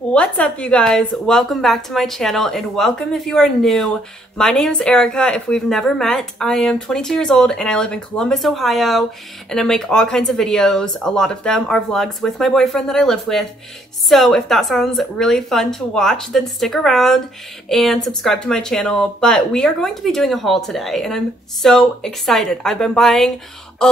What's up you guys? Welcome back to my channel and welcome if you are new. My name is Arika. If we've never met, I am 22 years old and I live in Columbus, Ohio and I make all kinds of videos. A lot of them are vlogs with my boyfriend that I live with. So if that sounds really fun to watch, then stick around and subscribe to my channel. But we are going to be doing a haul today and I'm so excited. I've been buying a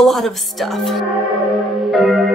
lot of stuff.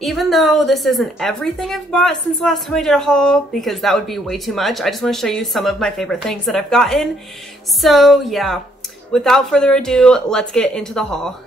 Even though this isn't everything I've bought since last time I did a haul, because that would be way too much, I just want to show you some of my favorite things that I've gotten. So yeah, without further ado, let's get into the haul.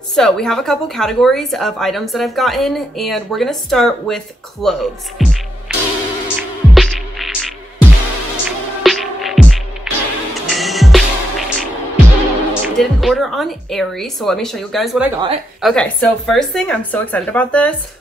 So we have a couple categories of items that I've gotten and we're gonna start with clothes. Did an order on Aerie, so let me show you guys what I got. Okay, so first thing, I'm so excited about this.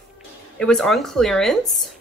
It was on clearance.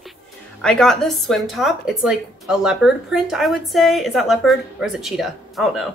I got this swim top. It's like a leopard print, I would say. Is that leopard or is it cheetah? I don't know.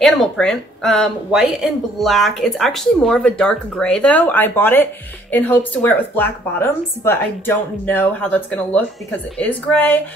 Animal print, um, white and black. It's actually more of a dark gray though. I bought it in hopes to wear it with black bottoms, but I don't know how that's gonna look because it is gray.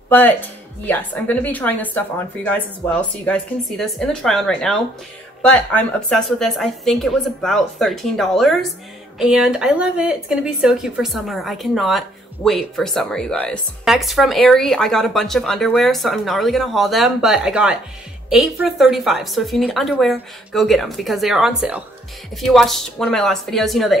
But yes, I'm gonna be trying this stuff on for you guys as well so you guys can see this in the try on right now but I'm obsessed with this. I think it was about $13 and I love it. It's gonna be so cute for summer. I cannot wait for summer, you guys. Next from Aerie, I got a bunch of underwear, so I'm not really gonna haul them, but I got eight for 35. So if you need underwear, go get them because they are on sale. If you watched one of my last videos, you know that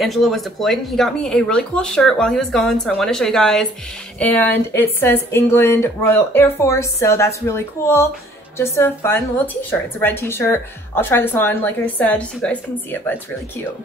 Angelo was deployed and he got me a really cool shirt while he was gone. So I want to show you guys. And it says England Royal Air Force. So that's really cool just a fun little t-shirt. It's a red t-shirt. I'll try this on, like I said, so you guys can see it, but it's really cute.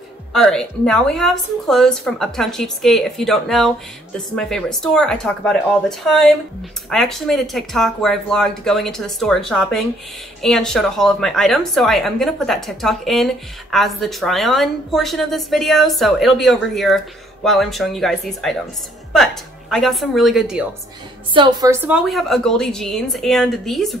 All right, now we have some clothes from Uptown Cheapskate. If you don't know, this is my favorite store. I talk about it all the time. I actually made a TikTok where I vlogged going into the store and shopping and showed a haul of my items. So I am gonna put that TikTok in as the try on portion of this video. So it'll be over here while I'm showing you guys these items. But I got some really good deals. So first of all, we have AGOLDE jeans and these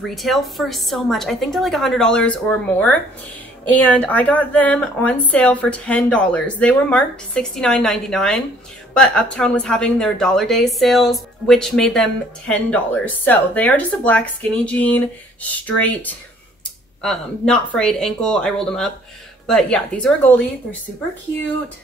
retail for so much. I think they're like $100 or more. And I got them on sale for $10. They were marked $69.99, but Uptown was having their dollar Day sales, which made them $10. So they are just a black skinny jean, straight, um, not frayed ankle. I rolled them up. But yeah, these are AGOLDE. They're super cute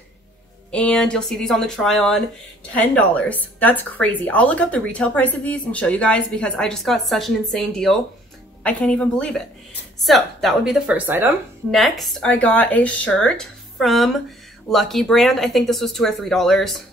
and you'll see these on the try on $10 that's crazy. I'll look up the retail price of these and show you guys because i just got such an insane deal. I can't even believe it. So that would be the first item. Next i got a shirt from lucky brand. I think this was two or three dollars.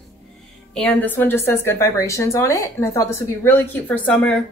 And this one just says good vibrations on it and i thought this would be really cute for summer.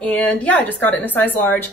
And yeah i just got it in a size large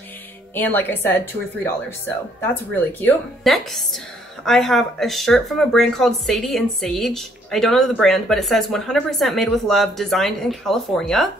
and like i said two or three dollars. So that's really cute. Next I have a shirt from a brand called Sadie and Sage. I don't know the brand, but it says 100% made with love, designed in California.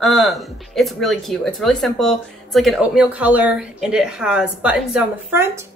Um, it's really cute. It's really simple. It's like an oatmeal color and it has buttons down the front.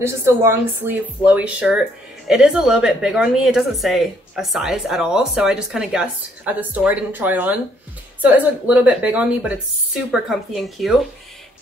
It's just a long sleeve flowy shirt. It is a little bit big on me. It doesn't say a size at all. So I just kind of guessed at the store. I didn't try it on. So it's a little bit big on me, but it's super comfy and cute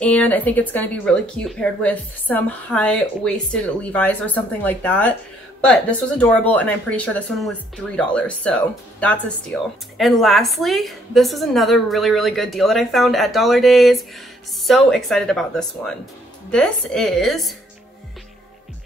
and I think it's gonna be really cute paired with some high-waisted Levi's or something like that. But this was adorable and I'm pretty sure this one was $3, so that's a steal. And lastly, this was another really, really good deal that I found at Dollar Days. So excited about this one. This is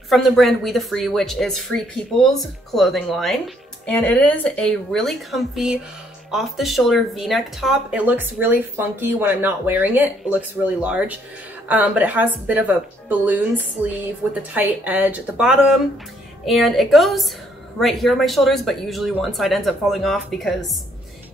from the brand We The Free, which is Free People's clothing line. And it is a really comfy off the shoulder v-neck top. It looks really funky when I'm not wearing it. It looks really large, um, but it has a bit of a balloon sleeve with the tight edge at the bottom. And it goes right here on my shoulders, but usually one side ends up falling off because,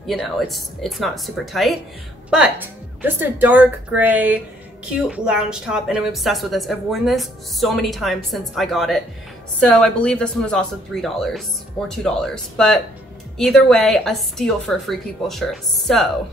you know, it's, it's not super tight. But just a dark gray, cute lounge top, and I'm obsessed with this. I've worn this so many times since I got it. So I believe this one was also $3 or $2, but Either way, a steal for a Free People shirt. So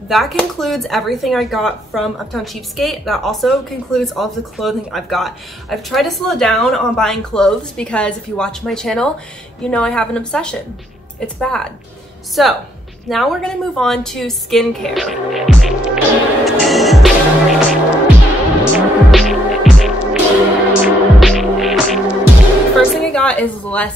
that concludes everything I got from Uptown Cheapskate. That also concludes all of the clothing I've got. I've tried to slow down on buying clothes because if you watch my channel, you know I have an obsession. It's bad. So now we're gonna move on to skincare.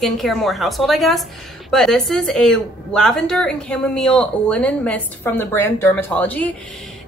Skincare, more household, I guess. But this is a lavender and chamomile linen mist from the brand Dermatology.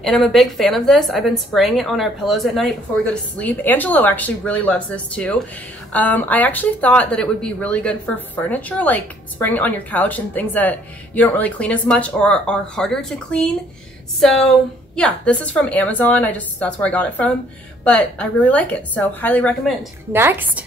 And I'm a big fan of this. I've been spraying it on our pillows at night before we go to sleep. Angelo actually really loves this too. Um, I actually thought that it would be really good for furniture, like spraying it on your couch and things that you don't really clean as much or are harder to clean. So yeah, this is from Amazon. I just, that's where I got it from, but I really like it. So highly recommend. Next,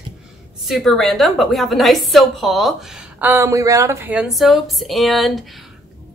super random, but we have a nice soap haul. Um, we ran out of hand soaps and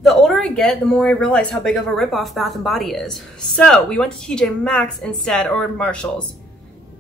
the older I get, the more I realize how big of a ripoff Bath & Body is. So we went to TJ Maxx instead or Marshall's.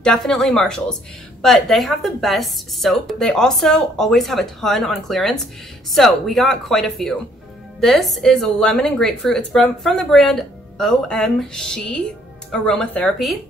Definitely Marshall's. But they have the best soap. They also always have a ton on clearance. So we got quite a few. This is lemon and grapefruit. It's from, from the brand OM She Aromatherapy.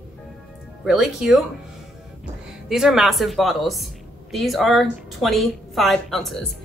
Really cute. These are massive bottles. These are 25 ounces.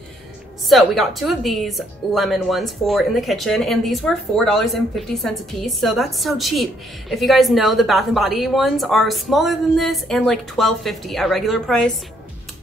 So we got two of these lemon ones for in the kitchen and these were $4.50 a piece. So that's so cheap. If you guys know the Bath & Body ones are smaller than this and like $12.50 at regular price.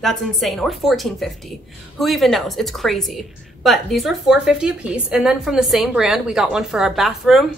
That's insane. Or $14.50. Who even knows? It's crazy. But these were $4.50 a piece. And then from the same brand, we got one for our bathroom.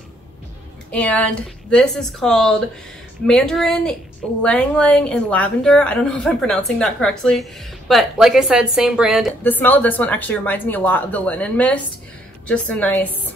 And this is called Mandarin Lang Lang and Lavender. I don't know if I'm pronouncing that correctly, but like I said, same brand. The smell of this one actually reminds me a lot of the linen mist. Just a nice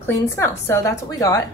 clean smell. So that's what we got.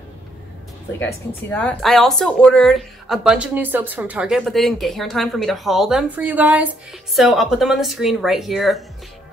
So you guys can see that. I also ordered a bunch of new soaps from Target, but they didn't get here in time for me to haul them for you guys. So I'll put them on the screen right here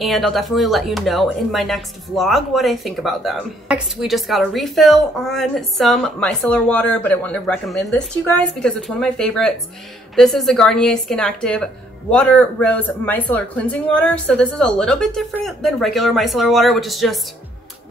and I'll definitely let you know in my next vlog what I think about them. Next, we just got a refill on some micellar water, but I wanted to recommend this to you guys because it's one of my favorites. This is the Garnier Skin Active Water Rose Micellar Cleansing Water. So this is a little bit different than regular micellar water, which is just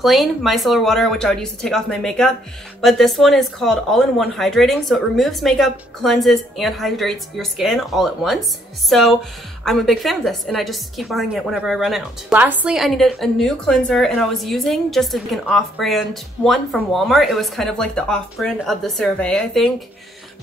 plain micellar water, which I would use to take off my makeup. But this one is called All-in-One Hydrating. So it removes makeup, cleanses, and hydrates your skin all at once. So I'm a big fan of this and I just keep buying it whenever I run out. Lastly, I needed a new cleanser and I was using just an off-brand one from Walmart. It was kind of like the off-brand of the CeraVe, I think.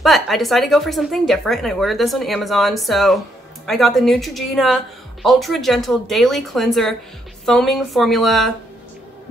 But I decided to go for something different and I ordered this on Amazon. So I got the Neutrogena Ultra Gentle Daily Cleanser Foaming Formula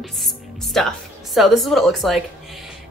stuff. So this is what it looks like.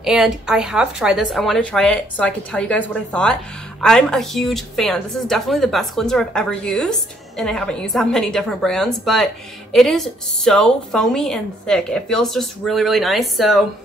And I have tried this. I want to try it so I could tell you guys what I thought. I'm a huge fan. This is definitely the best cleanser I've ever used. And I haven't used that many different brands, but it is so foamy and thick. It feels just really, really nice. So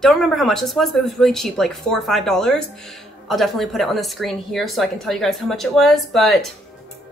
don't remember how much this was, but it was really cheap, like four or five dollars. I'll definitely put it on the screen here so I can tell you guys how much it was, but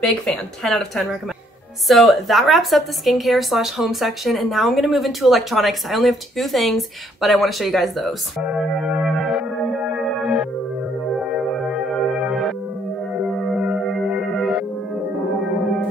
big fan, 10 out of 10 recommend. So that wraps up the skincare slash home section and now I'm gonna move into electronics. I only have two things, but I wanna show you guys those.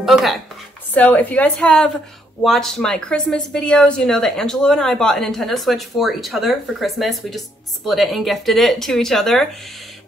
Okay, so if you guys have watched my Christmas videos, you know that Angelo and I bought a Nintendo Switch for each other for Christmas. We just split it and gifted it to each other.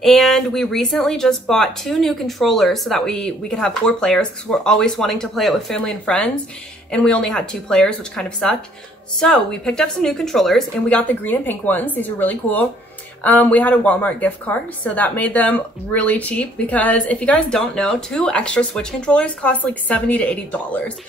And we recently just bought two new controllers so that we, we could have four players because we're always wanting to play it with family and friends. And we only had two players, which kind of sucked. So we picked up some new controllers and we got the green and pink ones. These are really cool. Um, we had a Walmart gift card, so that made them really cheap because if you guys don't know, two extra Switch controllers cost like 70 to $80.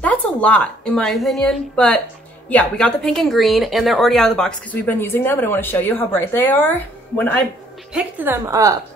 That's a lot in my opinion, but yeah, we got the pink and green and they're already out of the box because we've been using them and I want to show you how bright they are. When I picked them up,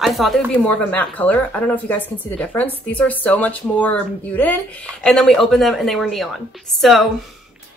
I thought they would be more of a matte color. I don't know if you guys can see the difference. These are so much more muted. And then we opened them and they were neon. So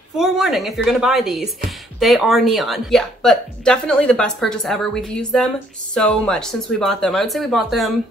forewarning, if you're gonna buy these, they are neon. Yeah, but definitely the best purchase ever. We've used them so much since we bought them. I would say we bought them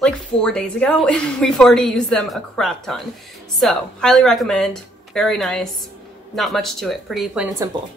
like four days ago and we've already used them a crap ton. So highly recommend, very nice, not much to it, pretty plain and simple.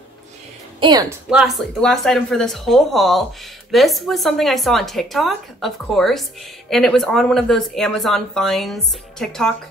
And lastly, the last item for this whole haul, this was something I saw on TikTok, of course, and it was on one of those Amazon finds TikTok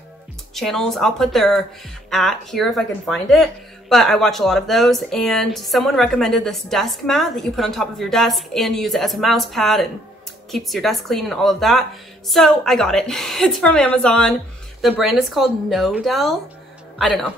channels. I'll put their at here if I can find it, but I watch a lot of those and someone recommended this desk mat that you put on top of your desk and use it as a mouse pad and keeps your desk clean and all of that. So I got it. It's from Amazon. The brand is called Knodel. I don't know.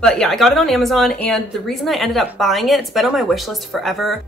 But yeah, I got it on Amazon and the reason I ended up buying it, it's been on my wish list forever,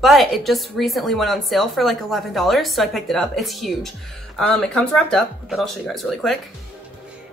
but it just recently went on sale for like $11, so I picked it up. It's huge. Um, it comes wrapped up, but I'll show you guys really quick.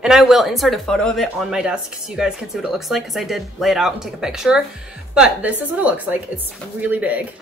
And I will insert a photo of it on my desk so you guys can see what it looks like because I did lay it out and take a picture. But this is what it looks like. It's really big.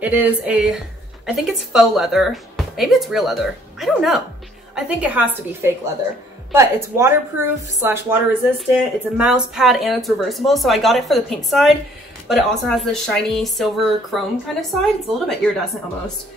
It is a, I think it's faux leather. Maybe it's real leather. I don't know. I think it has to be fake leather. But it's waterproof slash water resistant. It's a mouse pad and it's reversible. So I got it for the pink side, but it also has this shiny silver chrome kind of side. It's a little bit iridescent almost.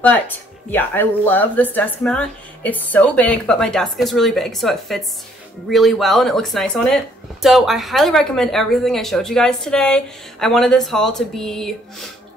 But yeah, I love this desk mat. It's so big, but my desk is really big, so it fits really well and it looks nice on it. So I highly recommend everything I showed you guys today. I wanted this haul to be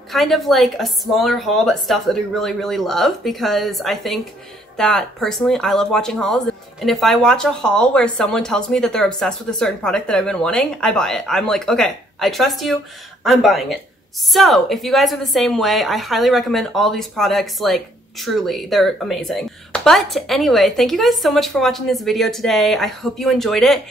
kind of like a smaller haul, but stuff that I really, really love because I think that personally I love watching hauls. And if I watch a haul where someone tells me that they're obsessed with a certain product that I've been wanting, I buy it. I'm like, okay, I trust you, I'm buying it. So if you guys are the same way, I highly recommend all these products like truly they're amazing. But anyway thank you guys so much for watching this video today. I hope you enjoyed it.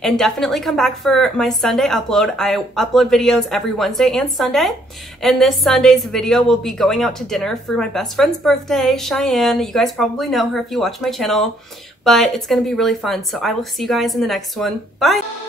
And definitely come back for my sunday upload. I upload videos every wednesday and sunday. And this sunday's video will be going out to dinner for my best friend's birthday cheyenne. You guys probably know her if you watch my channel. But it's gonna be really fun. So i will see you guys in the next one. Bye